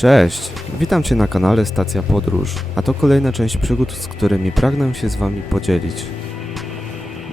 Cześć, witam Cię na kanale Stacja Podróż, a to kolejna część przygód, z którymi pragnę się z Wami podzielić.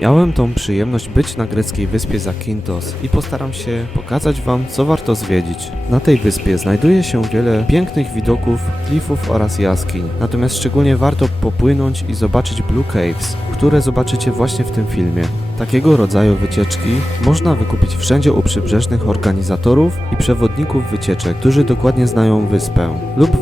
Miałem tą przyjemność być na greckiej wyspie Zakynthos i postaram się pokazać Wam, co warto zwiedzić. Na tej wyspie znajduje się wiele pięknych widoków, klifów oraz jaskiń, natomiast szczególnie warto popłynąć i zobaczyć Blue Caves, które zobaczycie właśnie w tym filmie. Takiego rodzaju wycieczki można wykupić wszędzie u przybrzeżnych organizatorów i przewodników wycieczek, którzy dokładnie znają wyspę, lub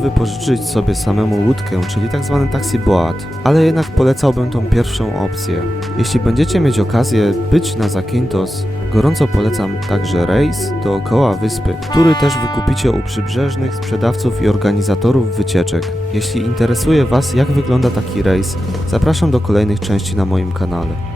wypożyczyć sobie samemu łódkę, czyli tzw. taxi boat, ale jednak polecałbym tą pierwszą opcję. Jeśli będziecie mieć okazję być na Zakynthos, gorąco polecam także rejs dookoła wyspy, który też wykupicie u przybrzeżnych sprzedawców i organizatorów wycieczek. Jeśli interesuje Was jak wygląda taki rejs, zapraszam do kolejnych części na moim kanale.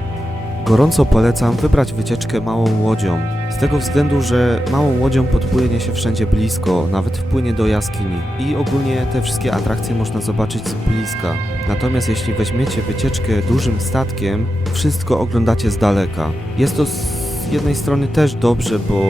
Gorąco polecam wybrać wycieczkę małą łodzią. Z tego względu, że małą łodzią podpłynie się wszędzie blisko, nawet wpłynie do jaskini. I ogólnie te wszystkie atrakcje można zobaczyć z bliska. Natomiast jeśli weźmiecie wycieczkę dużym statkiem, wszystko oglądacie z daleka. Jest to z jednej strony też dobrze, bo,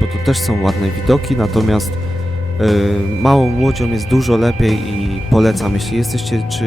bo to też są ładne widoki, natomiast yy, małą łodzią jest dużo lepiej i polecam, jeśli jesteście czy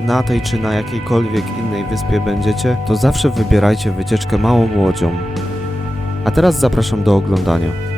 na tej czy na jakiejkolwiek innej wyspie będziecie, to zawsze wybierajcie wycieczkę małą łodzią. A teraz zapraszam do oglądania.